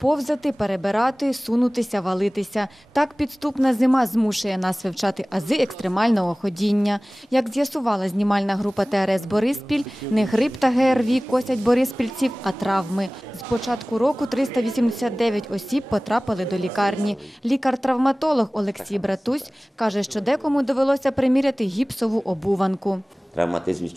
Повзати, перебирати, сунутися, валитися. Так підступна зима змушує нас вивчати ази екстремального ходіння. Як з'ясувала знімальна група ТРС «Бориспіль», не грип та ГРВІ косять бориспільців, а травми. З початку року 389 осіб потрапили до лікарні. Лікар-травматолог Олексій Братусь каже, що декому довелося приміряти гіпсову обуванку. Травматизм від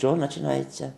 чого починається?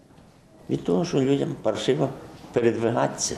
Від того, що людям паршиво передвигатися.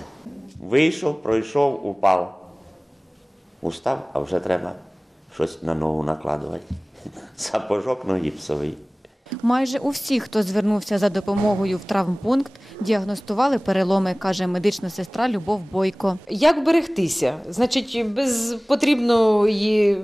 Вийшов, пройшов, упав. Устав, а вже треба щось на ногу накладувати. Сапожок ну, гіпсовий. Майже у всіх, хто звернувся за допомогою в травмпункт, діагностували переломи, каже медична сестра Любов Бойко. Як берегтися? Значить, без потрібної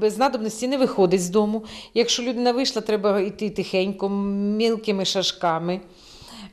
без надобності не виходить з дому. Якщо людина вийшла, треба йти тихенько, мілкими шажками.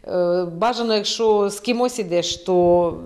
Е, Бажано, якщо з кимось ідеш, то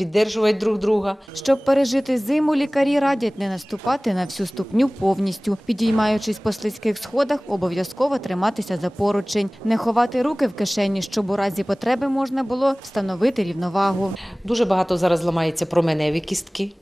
піддержувати друг друга. Щоб пережити зиму, лікарі радять не наступати на всю ступню повністю. Підіймаючись по слизьких сходах, обов'язково триматися за поручень, не ховати руки в кишені, щоб у разі потреби можна було встановити рівновагу. Дуже багато зараз ламається променеві кістки.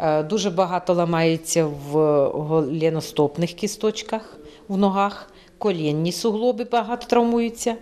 Е, Дуже багато ламається в голеностопних кісточках, в ногах, колінні суглоби багато травмуються.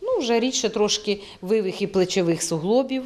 Ну, вже рідше трошки вивихи плечових суглобів,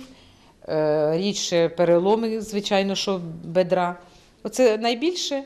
рідше переломи, звичайно, що бедра. Оце найбільше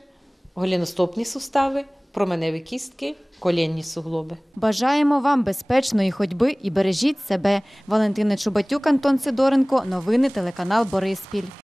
голеностопні сустави, променеві кістки, колінні суглоби. Бажаємо вам безпечної ходьби і бережіть себе. Валентина Чубатюк, Антон Сидоренко. Новини телеканал Бориспіль.